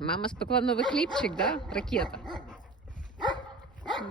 Мама спекла новий хлібчик, да? Ракета.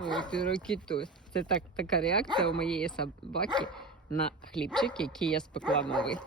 Ой, ти ракетусь. Це так, така реакція у моєї собаки на хлібчик, який я спекла новий.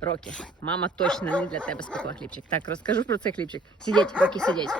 Рокі, мама точно не для тебе спекла хлібчик. Так, розкажу про цей хлібчик. Сидіть, Рокі, сидіть.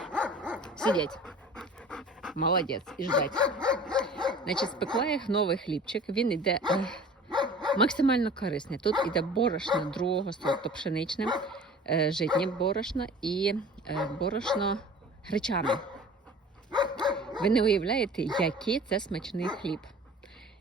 Сидіть. Молодець, і ждать. Значить, спекла їх новий хлібчик. Він іде е, максимально корисний. Тут іде борошно другого сорту пшеничне, е, житнє борошно і е, борошно гречане. Ви не уявляєте, який це смачний хліб.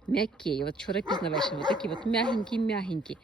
М'який. От вчора пізно ввечері, такий от м'ягенький-м'ягенький.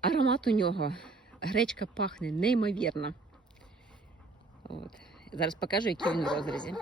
Аромат у нього. Гречка пахне неймовірно. От. Зараз покажу, який він в розрізі.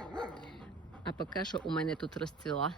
А поки що у мене тут розцвіла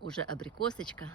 уже абрикосочка.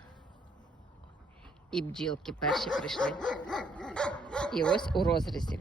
І бджілки перші прийшли. І ось у розрізі.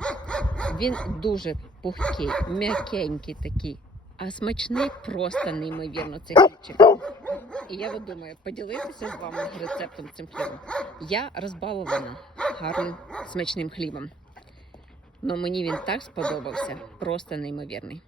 Він дуже пухкий, м'якенький такий, а смачний просто неймовірно цей хлібчик. І я от думаю, поділитися з вами рецептом цим хлібом. Я розбалована гарним смачним хлібом. Ну мені він так сподобався, просто неймовірний.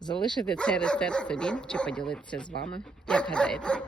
Залишити цей рецепт собі чи поділитися з вами. Як гадаєте?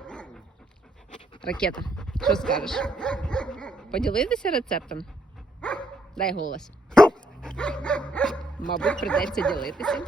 Ракета, що скажеш? Поділитися рецептом? Дай голос. Мабуть, придеться ділитися.